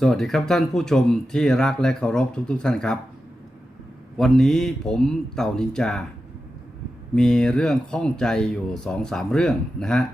สวัสดีครับท่านผู้ชมที่รักและเคารพทุกๆทท่านครับ วันนี้ผมเต่านินจา มีเรื่องข้องใจอยู่สองสามเรื่องนะฮะ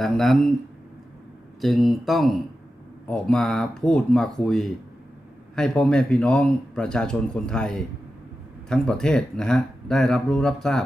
ดังนั้นจึงต้องออกมาพูดมาคุย ให้พ่อแม่พี่น้องประชาชนคนไทย ทั้งประเทศนะฮะ ได้รับรู้รับทราบ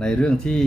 ในเรื่องที่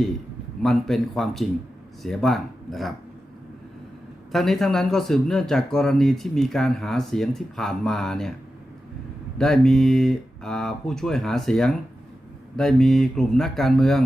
มันเป็นความจริงเสียบ้างนะครับ ทั้งนี้ทั้งนั้นก็สืบเนื่องจากกรณีที่มีการหาเสียงที่ผ่านมาเนี่ยได้มีผู้ช่วยหาเสียง ได้มีกลุ่มนักการเมือง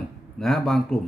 นะบางกลุ่ม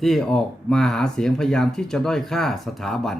ที่ออกมาหาเสียงพยายามที่จะด้อยค่าสถาบัน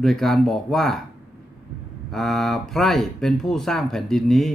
โดยการบอกว่าอ่าไพร่เป็นผู้สร้างแผ่นดินนี้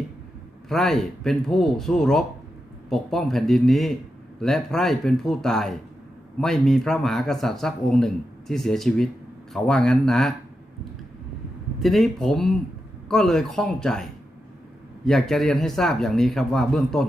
ไพร่เป็นผู้สู้รบ ปกป้องแผ่นดินนี้ และไพร่เป็นผู้ตาย ไม่มีพระมหากษัตริย์สักองค์หนึ่ง ที่เสียชีวิต เขาว่างั้นนะ ทีนี้ผมก็เลยข้องใจ อยากจะเรียนให้ทราบอย่างนี้ครับว่าเบื้องต้น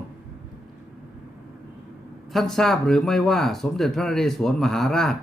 ท่านทราบหรือไม่ว่าสมเด็จพระนเรศวรมหาราช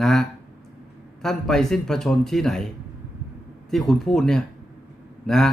นะฮะท่านไปสิ้นพระชนที่ไหน ที่คุณพูดเนี่ยนะฮะ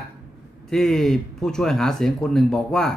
ที่ผู้ช่วยหาเสียงคนหนึ่งบอกว่า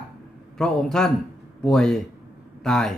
พระองค์ท่านป่วยตาย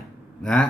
นะ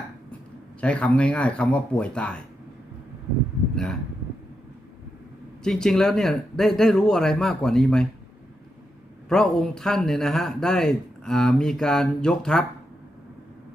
ใช้คำง่าย ๆคำว่าป่วยตาย นะจริง ๆ แล้วเนี่ยได้ได้รู้อะไรมากกว่านี้ไหมพระองค์ท่านเนี่ยนะฮะได้มีการยกทัพ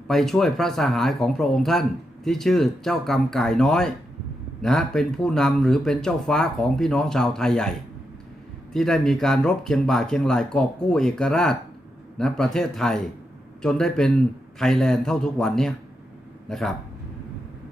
ไปช่วยพระสหายของพระองค์ท่านที่ชื่อเจ้ากรรมก่ายน้อยนะเป็นผู้นำหรือเป็นเจ้าฟ้าของพี่น้องชาวไทยใหญ่ ที่ได้มีการรบเคียงบ่าเคียงไหลกอบกู้เอกราชนะประเทศไทยจนได้เป็นไทยแลนด์เท่าทุกวันเนี้นะครับ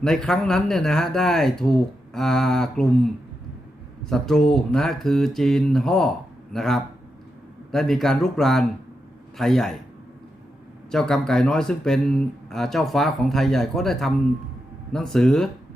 ในครั้งนั้นเนี่ยนะฮะได้ถูกกลุ่มศัตรูนะคือจีนห่อนะครับ ได้มีการรุกรานไทยใหญ่ เจ้ากรรมไก่น้อยซึ่งเป็นเจ้าฟ้าของไทยใหญ่ก็ได้ทำหนังสือ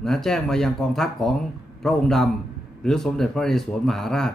นะแจ้งมายังกองทัพของพระองค์ดำหรือสมเด็จพระเรศวรมหาราช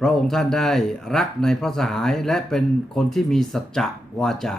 พระองค์ท่านได้รักในพระสหายและเป็นคนที่มีสัจจะวาจา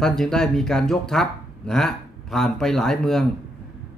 ท่านจึงได้มีการยกทัพนะฮะ ผ่านไปหลายเมือง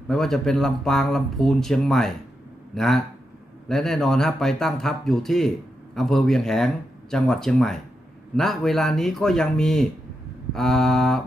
ไม่ว่าจะเป็นลำปางลำพูนเชียงใหม่นะและแน่นอนฮะไปตั้งทัพอยู่ที่อำเภอเวียงแหงจังหวัดเชียงใหม่ณเวลานี้ก็ยังมี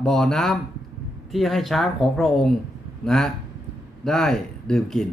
บ่อน้ำที่ให้ช้างของพระองค์นะได้ดื่มกิน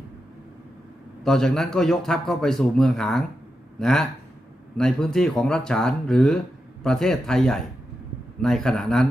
ต่อจากนั้นก็ยกทัพเข้าไปสู่เมืองหางนะฮะในพื้นที่ของรัชฉานหรือประเทศไทยใหญ่ในขณะนั้น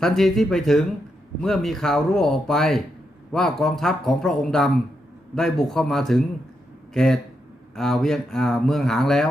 ทันทีที่ไปถึง เมื่อมีข่าวรั่วออกไปว่ากองทัพของพระองค์ดำได้บุกเข้ามาถึงเขตเวียงเมืองหางแล้ว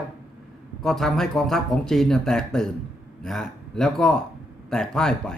ก็ทำให้กองทัพของจีนเนี่ยแตกตื่นนะฮะแล้วก็แตกพ่ายไป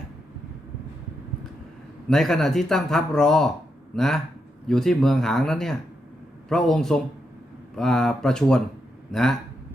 ในขณะที่ตั้งทัพรอนะอยู่ที่เมืองหางนั้นเนี่ยพระองค์ทรงประชวรนะ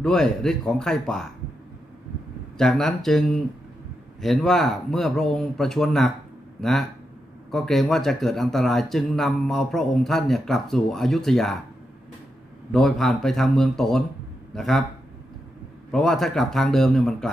ด้วยฤทธิ์ของไข้ป่า จากนั้นจึงเห็นว่าเมื่อพระองค์ประชวรหนัก นะก็เกรงว่าจะเกิดอันตรายจึงนำเอาพระองค์ท่านเนี่ยกลับสู่อยุธยา โดยผ่านไปทางเมืองโตนนะครับ เพราะว่าถ้ากลับทางเดิมเนี่ยมันไกล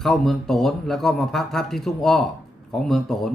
เข้าเมืองโตนแล้วก็มาพักทัพที่ทุ่งอ้อของเมืองโตน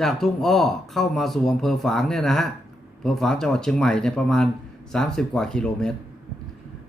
จากทุ่งอ้อเข้ามาสู่อำเภอฝางเนี่ยนะฮะอำเภอฝางจังหวัดเชียงใหม่เนี่ยประมาณ 30 กว่ากิโลเมตร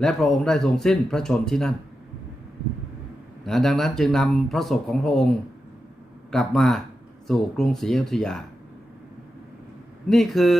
และพระองค์ได้ทรงสิ้นพระชนที่นั่นนะดังนั้นจึงนำพระศพของพระองค์กลับมา สู่กรุงศรีอยุธยา นี่คือ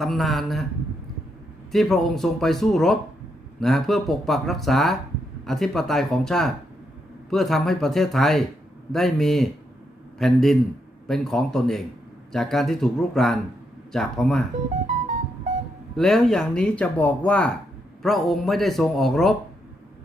ตำนานนะฮะที่พระองค์ทรงไปสู้รบนะเพื่อปกปักรักษาอธิปไตยของชาติ เพื่อทำให้ประเทศไทยได้มีแผ่นดินเป็นของตนเอง จากการที่ถูกรุกรานจากพม่า แล้วอย่างนี้จะบอกว่าพระองค์ไม่ได้ทรงออกรบ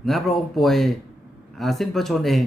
นะพระองค์ป่วยสิ้นพระชนเอง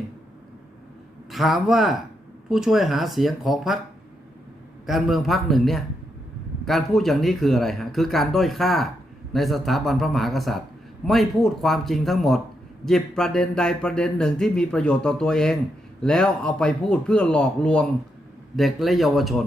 ถามว่า ผู้ช่วยหาเสียงของพรรคการเมืองพรรคหนึ่งเนี่ยการพูดอย่างนี้คืออะไรฮะคือการด้อยค่าในสถาบันพระมหากษัตริย์ ไม่พูดความจริงทั้งหมด หยิบประเด็นใดประเด็นหนึ่งที่มีประโยชน์ต่อตัวเอง แล้วเอาไปพูดเพื่อหลอกลวงเด็กและเยาวชน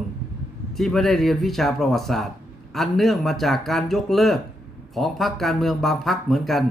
ที่ไม่ได้เรียนวิชาประวัติศาสตร์ อันเนื่องมาจากการยกเลิกของพรรคการเมืองบางพรรคเหมือนกัน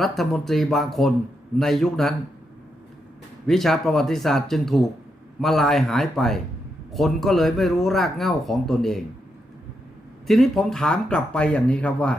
รัฐมนตรีบางคนในยุคนั้น วิชาประวัติศาสตร์จึงถูก มาลายหายไป คนก็เลยไม่รู้รากเหง้าของตนเอง ทีนี้ผมถามกลับไปอย่างนี้ครับว่า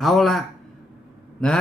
เอาละนะ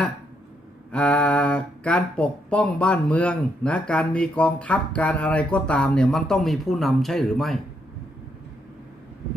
าการปกป้องบ้านเมืองนะการมีกองทัพการอะไรก็ตามเนี่ยมันต้องมีผู้นำใช่หรือไม่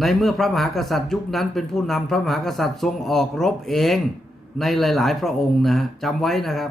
ในเมื่อพระมหากษัตริย์ยุคนั้นเป็นผู้นำพระมหากษัตริย์ทรงออกรบเองในหลาย ๆ พระองค์นะฮะจำไว้นะครับ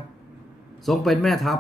ทรงเป็นแม่ทัพ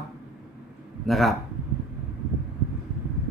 นะครับ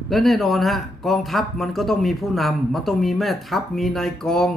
และแน่นอนฮะกองทัพมันก็ต้องมีผู้นำมันต้องมีแม่ทัพมีนายกอง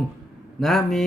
นะมี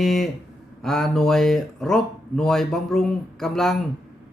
หน่วยรบหน่วยบำรุงกำลัง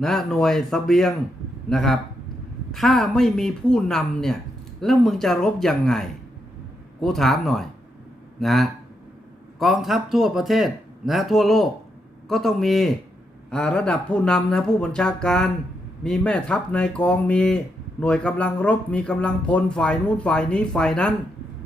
นะหน่วยสเสบียงนะครับ ถ้าไม่มีผู้นำเนี่ยแล้วมึงจะรบยังไง กูถามหน่อยนะกองทัพทั่วประเทศนะทั่วโลกก็ต้องมีระดับผู้นำนะผู้บัญชาการ มีแม่ทัพนายกองมี หน่วยกำลังรบมีกำลังพลฝ่ายนู้นฝ่ายนี้ฝ่ายนั้น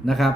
นะครับ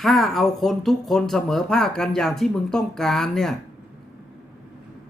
ถ้าเอาคนทุกคนเสมอภาคกันอย่างที่มึงต้องการเนี่ย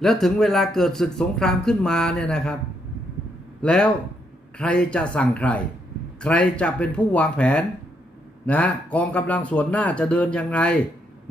แล้วถึงเวลาเกิดศึกสงครามขึ้นมาเนี่ยนะครับ แล้วใครจะสั่งใคร ใครจะเป็นผู้วางแผนนะกองกำลังส่วนหน้าจะเดินยังไง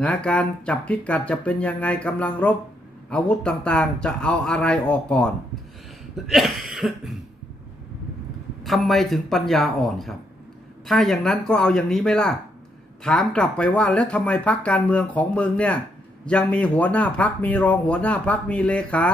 นะการจับพิกัดจะเป็นยังไงกำลังรบอาวุธต่างๆ จะเอาอะไรออกก่อน ทำไมถึงปัญญาอ่อนครับ ถ้าอย่างนั้นก็เอาอย่างนี้ไม่ล่ะ ถามกลับไปว่าแล้วทำไมพักการเมืองของเมืองเนี่ย ยังมีหัวหน้าพักมีรองหัวหน้าพักมีเลขา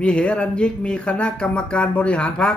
มีเหรัญยิก มีคณะกรรมการบริหารพัก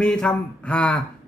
มีทำหา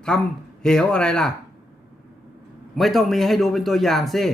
ทำเหวอะไรล่ะ ไม่ต้องมีให้ดูเป็นตัวอย่างซิ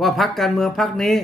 ว่าพักการเมืองพักนี้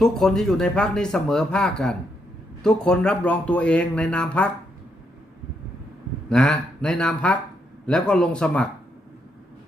ทุกคนที่อยู่ในพักนี้เสมอภาคกัน ทุกคนรับรองตัวเองในนามพัก นะในนามพักแล้วก็ลงสมัคร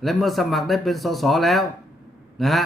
และเมื่อสมัครได้เป็นสสแล้วนะฮะ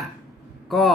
ก็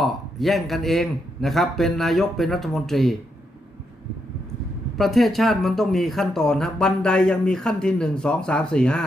แย่งกันเองนะครับเป็นนายกเป็นรัฐมนตรี ประเทศชาติมันต้องมีขั้นตอนฮะบันไดยังมีขั้นที่หนึ่งสองสามสี่ห้า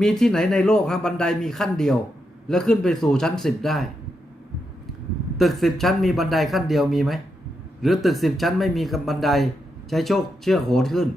มีที่ไหนในโลกฮะบันไดมีขั้นเดียว แล้วขึ้นไปสู่ชั้นสิบได้ ตึกสิบชั้นมีบันไดขั้นเดียวมีไหมหรือตึกสิบชั้นไม่มีกับบันไดใช้โชคเชือกโหนขึ้น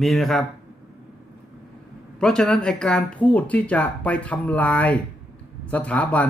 มีไหมครับ เพราะฉะนั้นไอการพูดที่จะไปทำลายสถาบัน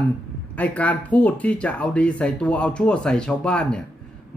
ไอการพูดที่จะเอาดีใส่ตัวเอาชั่วใส่ชาวบ้านเนี่ย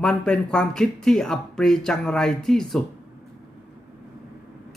มันเป็นความคิดที่อับปรีจังไรที่สุด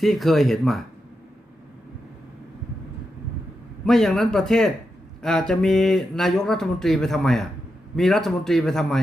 ที่เคยเห็นมา ไม่อย่างนั้นประเทศอาจจะมีนายกรัฐมนตรีไปทำไมอะ มีรัฐมนตรีไปทำไม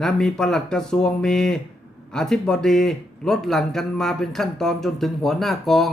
นะ มีปลัดกระทรวง มี อธิบดีลดหลั่นกันมาเป็นขั้นตอนจนถึงหัวหน้ากอง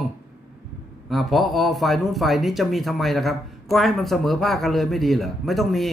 อ่าพออฝ่ายนู้นฝ่ายนี้จะมีทำไมล่ะครับ ก็ให้มันเสมอภาคกันเลยไม่ดีเหรอไม่ต้องมี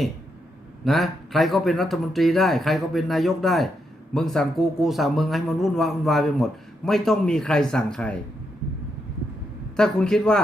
นะใครก็เป็นรัฐมนตรีได้ ใครก็เป็นนายกได้มึงสั่งกูกูสั่งมึงให้มันวุ่นวายวุ่นวายไปหมด ไม่ต้องมีใครสั่งใคร ถ้าคุณคิดว่า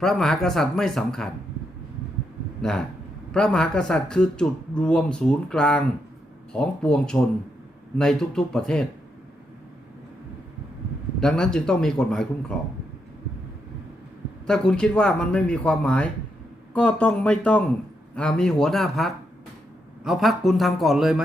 พระมหากษัตริย์ไม่สำคัญนะพระมหากษัตริย์คือจุดรวมศูนย์กลางของปวงชน ในทุกๆประเทศ ดังนั้นจึงต้องมีกฎหมายคุ้มครอง ถ้าคุณคิดว่ามันไม่มีความหมาย ก็ต้องไม่ต้องอมีหัวหน้าพัก เอาพักคุณทำก่อนเลยไหม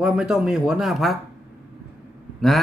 ว่าไม่ต้องมีหัวหน้าพักนะ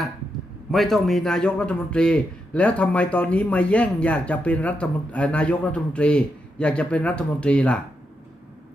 ไม่ต้องมีนายกรัฐมนตรี แล้วทำไมตอนนี้มาแย่งอยากจะเป็นรัฐมนเอ่อนายกรัฐมนตรี อยากจะเป็นรัฐมนตรีล่ะ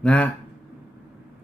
นะ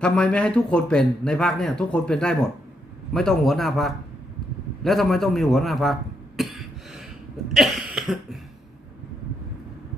ทำไมไม่ให้ทุกคนเป็นในพักเนี่ยทุกคนเป็นได้หมด ไม่ต้องหัวหน้าพัก แล้วทำไมต้องมีหัวหน้าพัก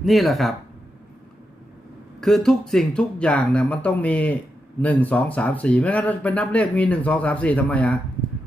นี่แหละครับ คือทุกสิ่งทุกอย่างเนี่ยมันต้องมีหนึ่งสองสามสี่ไม่งั้นเราเป็นนับเลขมีหนึ่งสองสามสี่ทำไมอะ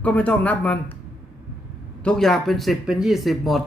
ก็ไม่ต้องนับมัน ทุกอย่างเป็นสิบเป็นยี่สิบหมด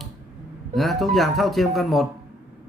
นะทุกอย่างเท่าเทียมกันหมด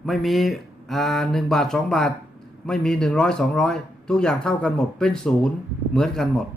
ไม่มีอ่าหนึ่งบาทสองบาท ไม่มีหนึ่งร้อยสองร้อยทุกอย่างเท่ากันหมดเป็นศูนย์เหมือนกันหมด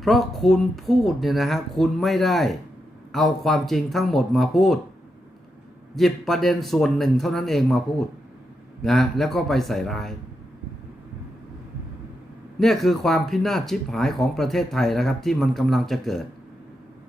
เพราะคุณพูดเนี่ยนะฮะคุณไม่ได้เอาความจริงทั้งหมดมาพูด หยิบประเด็นส่วนหนึ่งเท่านั้นเองมาพูดนะแล้วก็ไปใส่ร้าย เนี่ยคือความพินาศชิบหายของประเทศไทยนะครับ ที่มันกำลังจะเกิด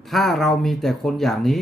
ถ้าเรามีแต่คนอย่างนี้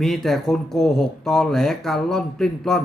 มีแต่คนโกหกตอแหลการล่อนปลิ้นปล้อน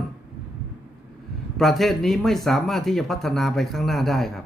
ประเทศนี้ไม่สามารถที่จะพัฒนาไปข้างหน้าได้ครับ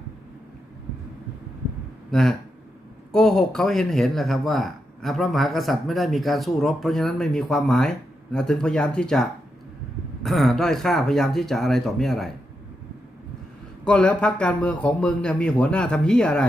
นะฮะ กหกเขาเห็นเห็นแหละครับว่าพระมหากษัตริย์ไม่ได้มีการสู้รบ เพราะฉะนั้นไม่มีความหมายนะถึงพยายามที่จะด้อยค่าพยายามที่จะอะไรต่อไม่อะไร ก็แล้วพักการเมืองของมึงเนี่ยมีหัวหน้าทำเฮียอะไร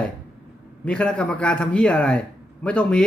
มีคณะกรรมการทำเฮียอะไร ไม่ต้องมี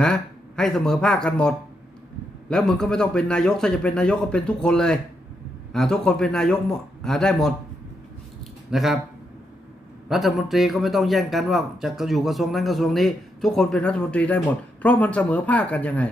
นะ ให้เสมอภาคกันหมด แล้วมึงก็ไม่ต้องเป็นนายกถ้าจะเป็นนายกก็เป็นทุกคนเลยอ่าทุกคนเป็นนายกอ่าได้หมดนะครับ รัฐมนตรีก็ไม่ต้องแย่งกันว่าจะอยู่กระทรวงนั้นกระทรวงนี้ ทุกคนเป็นรัฐมนตรีได้หมด เพราะมันเสมอภาคกันยังไง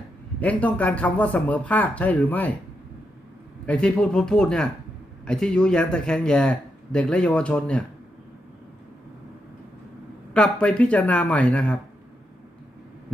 เองต้องการคำว่าเสมอภาคใช่หรือไม่ไอ้ที่พูดพูดพูดเนี่ยไอ้ที่ยุแยงตะแคงแย่เด็กและเยาวชนเนี่ย กลับไปพิจารณาใหม่นะครับ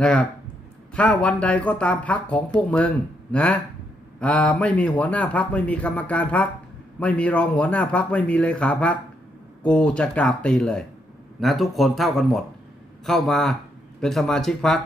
นะครับ ถ้าวันใดก็ตามพักของพวกมึงนะไม่มีหัวหน้าพัก ไม่มีกรรมการพัก ไม่มีรองหัวหน้าพัก ไม่มีเลขาพัก กูจะกราบตีนเลยนะทุกคนเท่ากันหมด เข้ามาเป็นสมาชิกพัก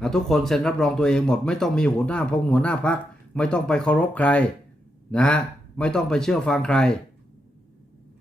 นะทุกคนเซ็นรับรองตัวเองหมด ไม่ต้องมีหัวหน้าพงหัวหน้าพัก ไม่ต้องไปเคารพใครนะฮะไม่ต้องไปเชื่อฟังใคร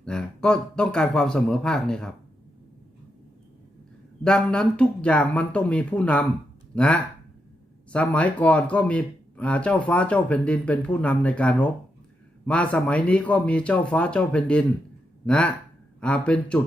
นะก็ต้องการความเสมอภาคนี่ครับ ดังนั้นทุกอย่างมันต้องมีผู้นำนะสมัยก่อนก็มีเจ้าฟ้าเจ้าแผ่นดินเป็นผู้นำในการรบ มาสมัยนี้ก็มีเจ้าฟ้าเจ้าแผ่นดินนะ เป็นจุด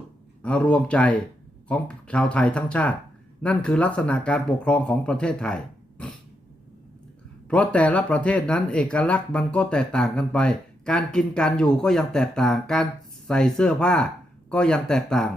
รวมใจของชาวไทยทั้งชาติ นั่นคือลักษณะการปกครองของประเทศไทย เพราะแต่ละประเทศนั้นเอกลักษณ์มันก็แตกต่างกันไป การกินการอยู่ก็ยังแตกต่าง การใส่เสื้อผ้าก็ยังแตกต่าง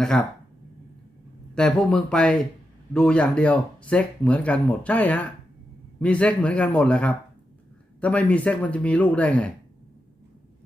นะครับ แต่พวกมึงไปดูอย่างเดียวเซ็กเหมือนกันหมดใช่ฮะมีเซ็กเหมือนกันหมดแหละครับถ้าไม่มีเซ็กมันจะมีลูกได้ไง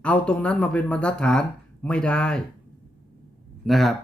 เอาตรงนั้นมาเป็นบรรทัดฐาน ไม่ได้นะครับ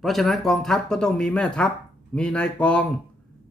เพราะฉะนั้นกองทัพก็ต้องมีแม่ทัพ มีนายกอง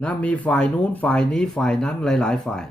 นะมีฝ่ายนู้นฝ่ายนี้ฝ่ายนั้นหลาย ๆ ฝ่าย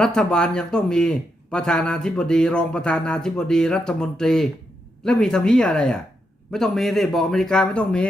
รัฐบาลยังต้องมีประธานาธิบดี รองประธานาธิบดีรัฐมนตรี แล้วมีทำเฮียอะไรอะ ไม่ต้องมีสิบอกอเมริกาไม่ต้องมี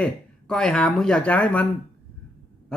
ก็ไอหามึงอยากจะให้มัน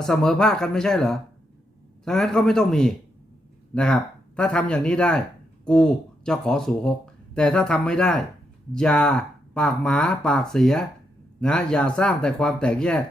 เสมอภาคกันไม่ใช่เหรอถ้างั้นก็ไม่ต้องมีนะครับ ถ้าทำอย่างนี้ได้ กูจะขอสู่หกแต่ถ้าทำไม่ได้ อย่าปากหมาปากเสียนะอย่าสร้างแต่ความแตกแยก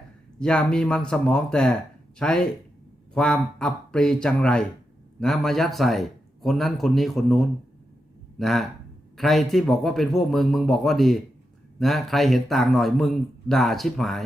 อย่ามีมันสมองแต่ใช้ความอับปรีจังไรนะมายัดใส่คนนั้นคนนี้คนนู้นนะใครที่บอกว่าเป็นพวกมึงมึงบอกว่าดีนะใครเห็นต่างหน่อยมึงด่าชิบหาย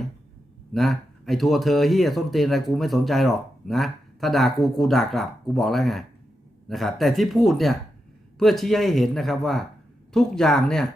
นะไอ้ทัวเธอเฮียส้นตีนอะไรกูไม่สนใจหรอกนะถ้าด่ากูกูด่ากลับกูบอกแล้วไงนะครับแต่ที่พูดเนี่ยเพื่อชี้ให้เห็นนะครับว่าทุกอย่างเนี่ย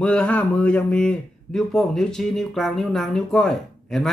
มือห้ามือยังมีนิ้วโป้งนิ้วชี้นิ้วกลางนิ้วนางนิ้วก้อย เห็นไหม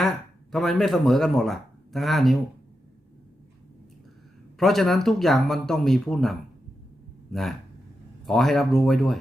ทำไมไม่เสมอกันหมดล่ะ ทั้งห้านิ้ว เพราะฉะนั้นทุกอย่างมันต้องมีผู้นำนะขอให้รับรู้ไว้ด้วย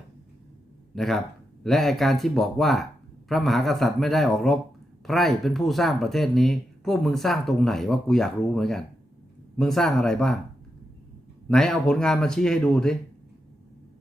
นะครับ และอาการที่บอกว่าพระมหากษัตริย์ไม่ได้ออกรบไพร่เป็นผู้สร้างประเทศนี้ พวกมึงสร้างตรงไหนว่ากูอยากรู้เหมือนกัน มึงสร้างอะไรบ้าง ไหนเอาผลงานมาชี้ให้ดูที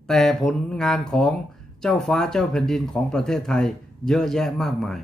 แต่ผลงานของ เจ้าฟ้าเจ้าแผ่นดินของประเทศไทยเยอะแยะมากมาย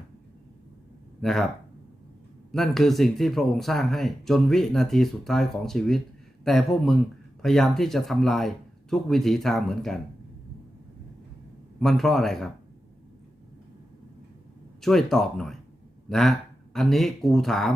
นะครับ นั่นคือสิ่งที่พระองค์สร้างให้จนวินาทีสุดท้ายของชีวิต แต่พวกมึงพยายามที่จะทำลายทุกวิถีทางเหมือนกัน มันเพราะอะไรครับ ช่วยตอบหน่อยนะ อันนี้กูถาม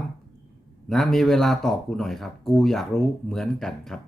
นะมีเวลาตอบกูหน่อยครับ กูอยากรู้เหมือนกันครับ